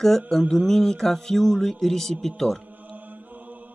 Predică în Duminica Fiului Risipitor.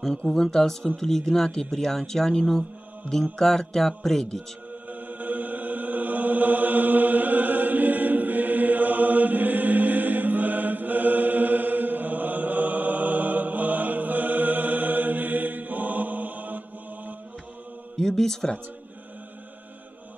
Un cuvânt al Sfântului Ignate Briancianinov din Cartea Predici. Iubiți frați,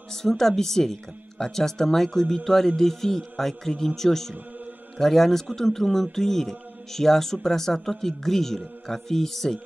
Sfânta Biserică, această Maică iubitoare de fii ai credincioșilor, care a născut într-o mântuire și ia asupra sa toate grijile ca fiii săi,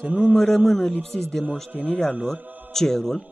să nu mă rămână lipsiți de moștenirea lor, cerul,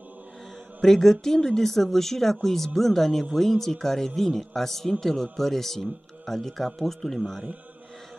pregătindu-i de săvârșirea cu izbânda nevoinței care vine a Sfintelor Părăsim, adică Apostolului Mare,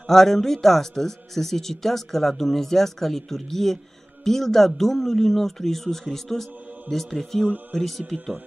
a rânduit astăzi să se citească la dumnezească liturghie pilda Domnului nostru Isus Hristos despre Fiul risipitor.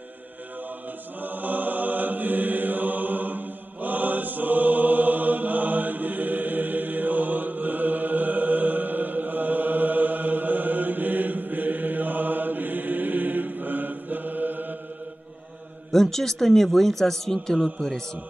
În ce stă nevoința Sfintelor Părăsim?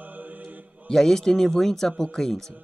Ea este nevoința pocăinței.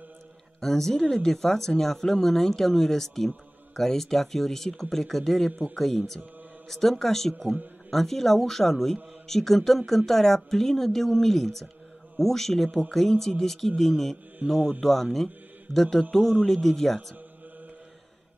În zilele de față ne aflăm înaintea unui răstimp care este afiorisit cu precădere pocăinței. Stăm ca și cum am fi la ușa lui și cântăm cântarea plină de umilință. Ușile pocăinței deschide-ne nouă, Doamne, dătătorule de viață.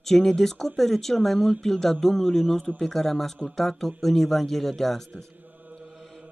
Ce ne descoperă cel mai mult pilda Domnului nostru pe care am ascultat-o în Evanghelia de astăzi.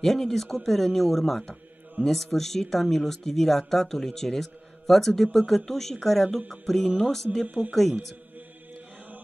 Ea ne descoperă neurmata, nesfârșita milostivirea Tatălui Ceresc față de păcătoșii care aduc prinos de pocăință.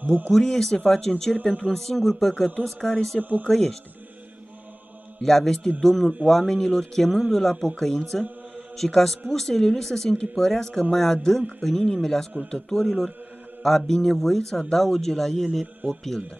Bucurie se face în cer pentru un singur păcătos care se pocăiește. Le-a vestit Domnul oamenilor chemându-l la pocăință și ca spusele lui să se întipărească mai adânc în inimile ascultătorilor, a binevoit să adauge la ele o pildă.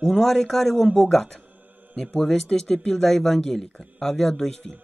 Un oarecare om bogat, ne povestește pilda evanghelică, avea doi fii.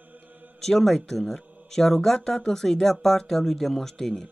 Cel mai tânăr și-a rugat tatăl să-i dea partea lui de moștenire.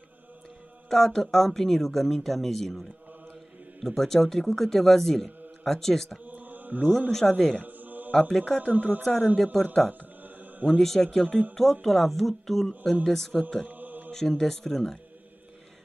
Tatăl a împlinit rugămintea mezinului. După ce au trecut câteva zile, acesta, luându-și averea, a plecat într-o țară îndepărtată, unde și-a cheltuit totul avutul în desfătări și în desfrânări.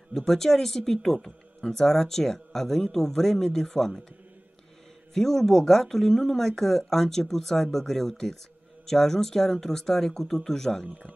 După ce a risipit totul, în țara aceea a venit o vreme de foamete. Fiul bogatului nu numai că a început să aibă greutăți, ci a ajuns chiar într-o stare cu totul jalnică.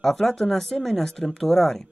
Aflat în asemenea strâmtorare,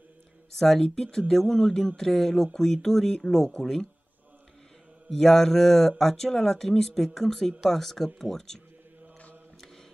s-a lipit de unul dintre locuitorii locului, iar uh, acela l-a trimis pe câmp să-i pască porci.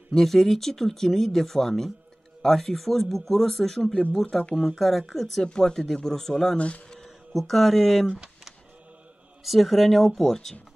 Nefericitul chinuit de foame ar fi fost bucuros să-și umple burta cu mâncarea cât se poate de grosolană cu care se hrăneau porcii.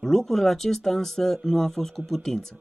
Lucrul acesta însă nu a fost cu putință.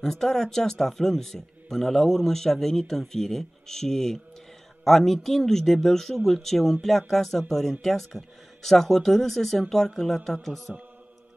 În starea aceasta, aflându-se, până la urmă și-a venit în fire și, amintindu-și de belșugul ce umplea casa părintească, s-a hotărât să se întoarcă la tatăl său.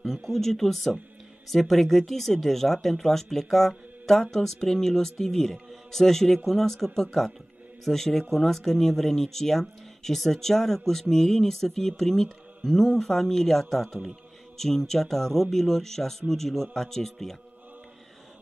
În cugetul său se pregătise deja pentru a-și pleca tatăl spre milostivire, să-și recunoască păcatul, să-și recunoască nevrenicia și să ceară cu smirinii să fie primit nu în familia tatălui, ci în ceata robilor și a slugilor acestuia.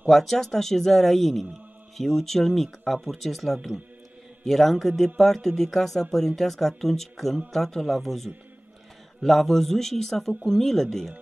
Cu această așezare a inimii, fiul cel mic a purces la drum. Era încă departe de casa părintească atunci când tatăl l-a văzut. L-a văzut și i s-a făcut milă de el.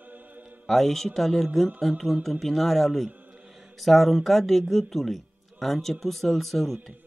A ieșit alergând într-o întâmpinare a lui. S-a aruncat de gâtul lui. A început să-l sărute.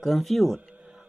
Când fiul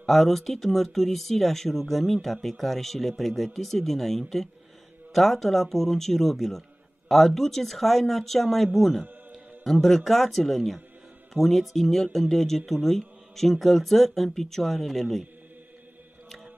a rostit mărturisirea și rugămintea pe care și le pregătise dinainte, tatăl a poruncit robilor, aduceți haina cea mai bună, îmbrăcați-l în ea, puneți inel în degetul lui și încălțări în picioarele lui.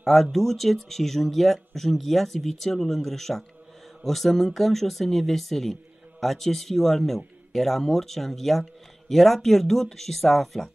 Aduceți și junghia, junghiați vițelul îngrășat. O să mâncăm și o să ne veselim. Acest fiu al meu era mort și a înviat, era pierdut și s-a aflat.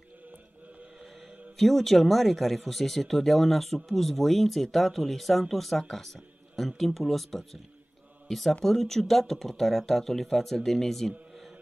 Fiul cel mare, care fusese totdeauna supus voinței tatălui, s-a întors acasă în timpul ospățului. I s-a părut ciudată purtarea tatălui față de mezin,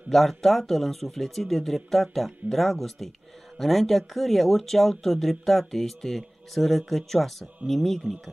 dar Tatăl însuflețit de dreptatea dragostei, înaintea căreia orice altă dreptate este sărăcăcioasă, nimicnică.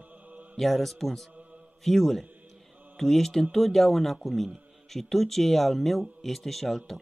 I-a răspuns, Fiule, tu ești întotdeauna cu mine și tot ce e al meu este și al tău.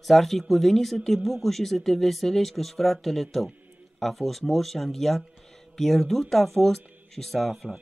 S-ar fi cuvenit să te bucuri și să te veselești că fratele tău a fost mort și a înviat, pierdut a fost și s-a aflat.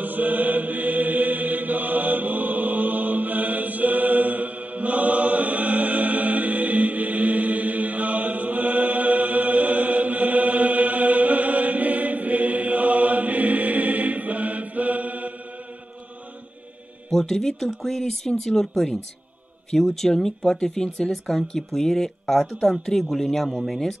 Potrivit încuirii Sfinților Părinți, fiul cel mic poate fi înțeles ca închipuire atât a întregului neam omenesc,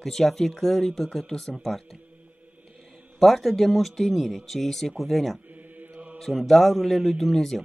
cât și a fiecărui păcătos în parte. Partea de moștenire ce îi se cuvenea sunt darurile lui Dumnezeu,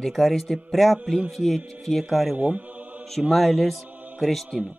de care este prea plin fie, fiecare om și mai ales creștinul.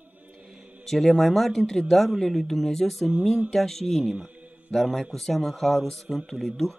Cele mai mari dintre darurile lui Dumnezeu sunt mintea și inima, dar mai cu seamă Harul Sfântului Duh,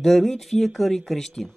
dăruit fiecărui creștin.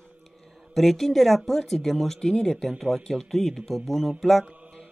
Pretinderea părții de moștenire pentru a cheltui după bunul plac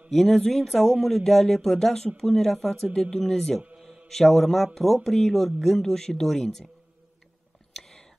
e năzuința omului de a lepăda supunerea față de Dumnezeu și a urma propriilor gânduri și dorințe.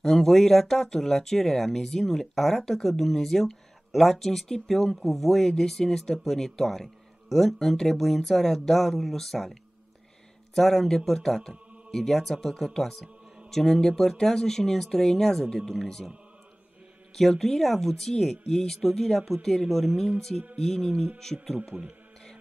Învoirea tatălui la cererea mezinului arată că Dumnezeu l-a cinstit pe om cu voie de sine stăpânitoare, în întrebuințarea darurilor sale. Țara îndepărtată e viața păcătoasă, ce ne îndepărtează și ne înstrăinează de Dumnezeu. Cheltuirea avuției e istovirea puterilor minții, inimii și trupului,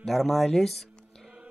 dar mai ales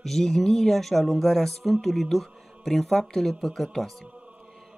jignirea și alungarea Sfântului Duh prin faptele păcătoase.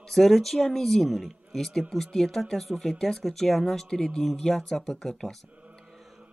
Sărăcia mizinului este pustietatea sufletească ce ia naștere din viața păcătoasă.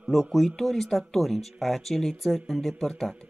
Locuitorii statornici ai acelei țări îndepărtate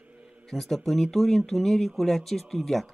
sunt stăpânitorii întunericului acestui viac,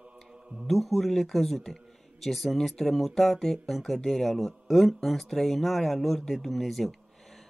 duhurile căzute, ce sunt nestrămutate în căderea lor, în înstrăinarea lor de Dumnezeu.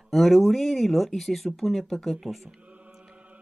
În răuririi lor îi se supune păcătosul.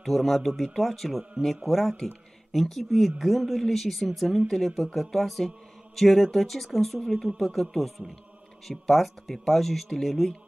Turma dobitoacelor, necurate, închipuie gândurile și simțămintele păcătoase ce rătăcesc în sufletul păcătosului și pasc pe pajiștile lui.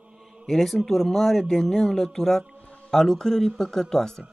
Ele sunt urmare de neînlăturat a lucrării păcătoase.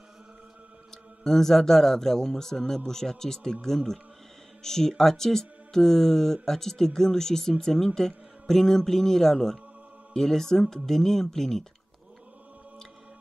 În zadar vrea omul să năbușe aceste gânduri și acest Uh, aceste gânduri și simțăminte prin împlinirea lor. Ele sunt de neîmplinit.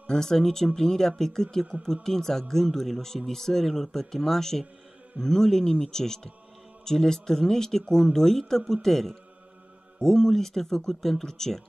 Însă nici împlinirea pe cât e cu putința gândurilor și visărilor pătimașe nu le nimicește, ci le stârnește cu îndoită putere. Omul este făcut pentru cer.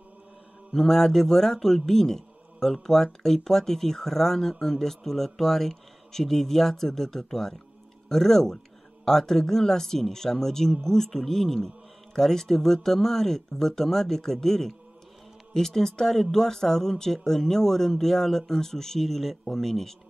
Numai adevăratul bine îl poate, îi poate fi hrană îndestulătoare și de viață dătătoare. Răul, atrăgând la sine și amăgind gustul inimii, care este vătămare, vătămat de cădere, este în stare doar să arunce în neorânduială însușirile omenești.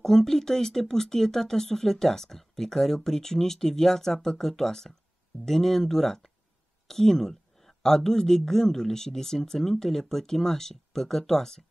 Cumplită este pustietatea sufletească, pe care o priciunește viața păcătoasă, de neîndurat, chinul, adus de gândurile și de simțămintele pătimașe, păcătoase,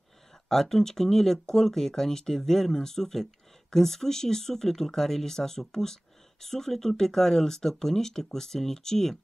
atunci când ele colcăie ca niște vermi în suflet, când sfâșie sufletul care li s-a supus, sufletul pe care îl stăpânește cu silnicie,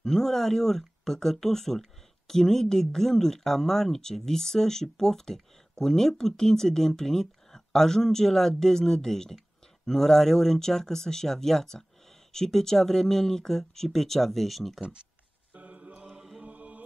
nu ori păcătosul, chinuit de gânduri amarnice, visări și pofte, cu neputință de împlinit, ajunge la deznădejde. Nu ori încearcă să-și ia viața, și pe cea vremelnică și pe cea veșnică.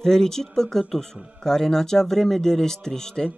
Fericit păcătosul, care în acea vreme de restriște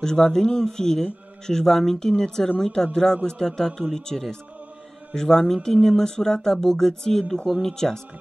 își va veni în fire și își va aminti nețărmuita dragostea Tatălui Ceresc, își va aminti nemăsurata bogăție duhovnicească,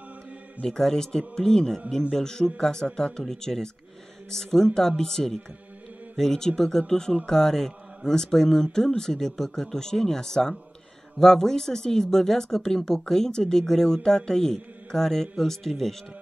de care este plină din belșug casa Tatălui Ceresc, Sfânta Biserică. Fericit păcătosul care, înspăimântându-se de păcătoșenia sa, va voi să se izbăvească prin pocăință de greutatea ei, care îl strivește.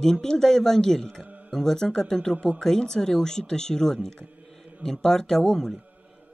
Din pilda evanghelică, învățăm că pentru o pocăință reușită și rodnică, din partea omului,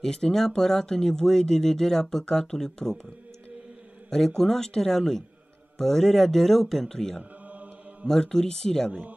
este neapărată nevoie de vederea păcatului propriu, recunoașterea lui, părerea de rău pentru el, mărturisirea lui.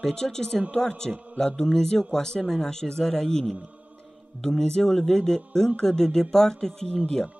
Pe cel ce se întoarce la Dumnezeu cu asemenea așezarea inimii, Dumnezeu îl vede încă de departe fiind el.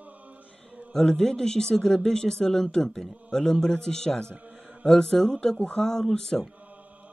Îl vede și se grăbește să-l întâmpene, îl îmbrățișează, îl sărută cu harul său.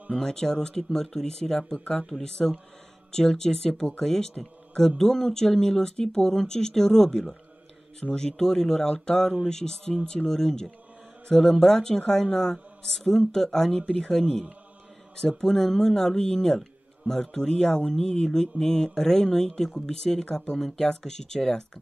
Numai ce a rostit mărturisirea păcatului său, cel ce se pocăiește, că Domnul cel milostiv poruncește robilor, slujitorilor altarului și sfinților îngeri, să-l îmbrace în haina sfântă a neprihănirii, să pună în mâna lui inel mărturia unirii lui reînnoite cu biserica pământească și cerească,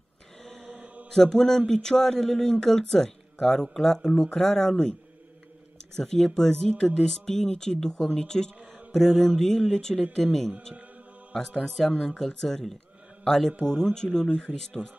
să pună în picioarele lui încălțări, ca lucrarea lui, să fie păzită de spinicii duhovnicești prerânduirile cele temenice. Asta înseamnă încălțările ale poruncilor lui Hristos.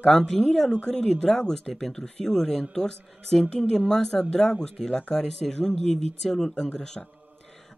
Ca împlinirea lucrării dragoste pentru fiul reîntors, se întinde masa dragostei la care se junghie vițelul îngrășat.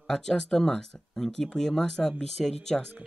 Această masă închipuie masa bisericească,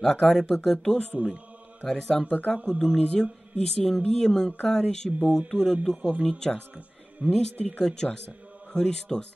la care păcătosului, care s-a împăcat cu Dumnezeu, îi se îmbie mâncare și băutură duhovnicească, nestricăcioasă, Hristos,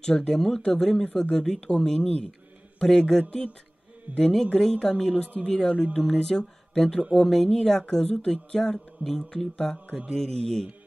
cel de multă vreme făgăduit omenirii, pregătit de negrăita milostivirea lui Dumnezeu pentru omenirea căzută chiar din clipa căderii ei.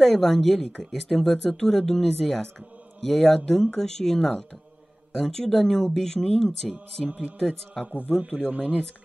Pilda evanghelică este învățătură dumnezeiască. E adâncă și înaltă. În ciuda neobișnuinței, simplități a cuvântului omenesc,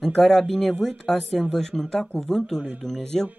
în care a binevoit a se învășmânta cuvântul lui Dumnezeu,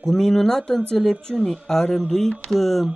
cu minunată înțelepciune a rânduit uh,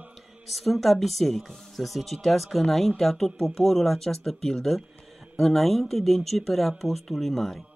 Sfânta Biserică să se citească înainte a tot poporul această pildă, înainte de începerea apostului mare.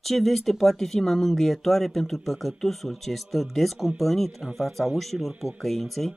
Ce veste poate fi mai mângâietoare pentru păcătosul ce stă descumpănit în fața ușilor pocăinței,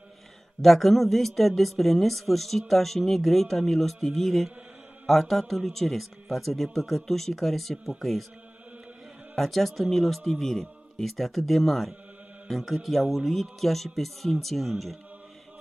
dacă nu vestea despre nesfârșita și negreita milostivire a Tatălui Ceresc față de păcătoșii care se pocăiesc. Această milostivire este atât de mare, încât i-a uluit chiar și pe Sfinții Îngeri,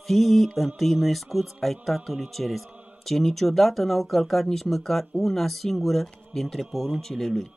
fiii întâi născuți ai Tatălui Ceresc, ce niciodată n-au călcat nici măcar una singură dintre poruncile Lui.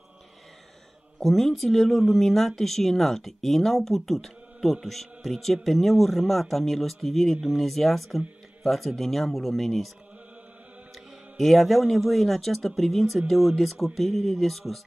Cu mințile lor luminate și înalte, ei n-au putut, totuși, pricepe neurmata milostivirii dumnezească față de neamul omenesc. Ei aveau nevoie în această privință de o descoperire de sus,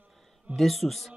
de sus,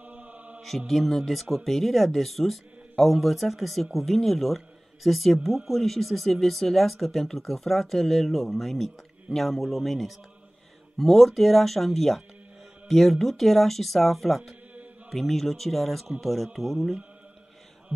și din descoperirea de sus au învățat că se cuvine lor să se bucure și să se veselească pentru că fratele lor mai mic, neamul omenesc, mort era și a înviat, pierdut era și s-a aflat, prin mijlocirea răscumpărătorului,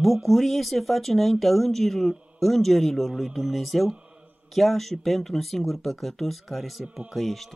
bucurie se face înaintea îngerilor, îngerilor lui Dumnezeu, chiar și pentru un singur păcătos care se pocăiește.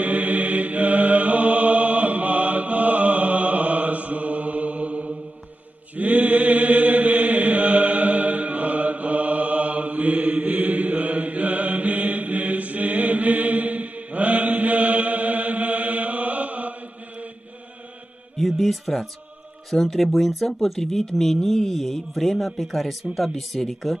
Iubiți frați, să întrebuințăm potrivit menirii ei vremea pe care Sfânta Biserică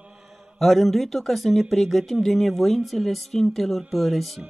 a rânduit-o ca să ne pregătim de nevoințele Sfintelor părăsim.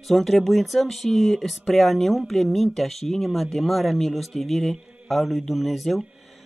Să o întrebuințăm și spre a ne umple mintea și inima de marea milostivire a lui Dumnezeu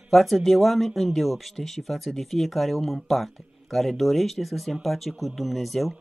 față de oameni îndeopște și față de fiecare om în parte, care dorește să se împace cu Dumnezeu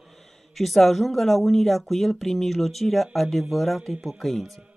și să ajungă la unirea cu El prin mijlocirea adevăratei pocăințe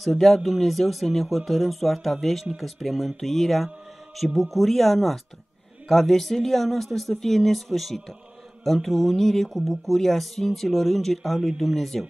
să dea Dumnezeu să ne hotărâm soarta veșnică spre mântuirea și bucuria noastră, ca veselia noastră să fie nesfârșită, într-o unire cu bucuria Sfinților Îngeri a lui Dumnezeu.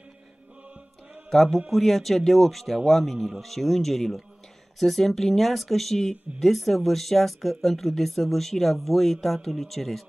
Ca bucuria cea de obște a oamenilor și îngerilor să se împlinească și desăvârșească într-o desăvârșirea voiei Tatălui Ceresc,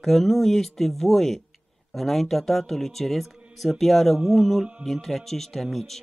că nu este voie înaintea Tatălui Ceresc să piară unul dintre aceștia mici,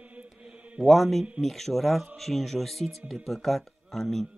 oameni micșorați și înjosiți de păcat. Amin.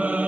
Amen.